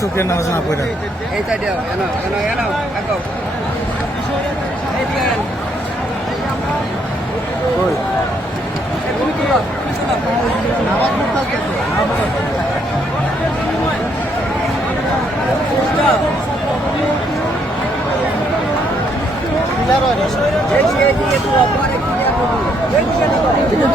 শুক্রিয়া নামাজ না পড়ে এই সাইডে এনো এনো এনো কাকো এই দিকে আন।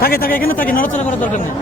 থাকে থাকে এখানে থাকে নড়াচড়া করার দরকার নেই।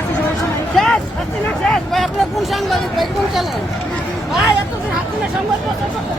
আছে সময় শেষ না শেষ ভাই আপনার কোন সাংবাদিক ভাই কোন চ্যানেল ভাই এত হাত তুলে সংবাদ প্রচার করতে